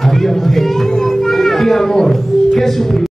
había más gente. Amor, ¿qué es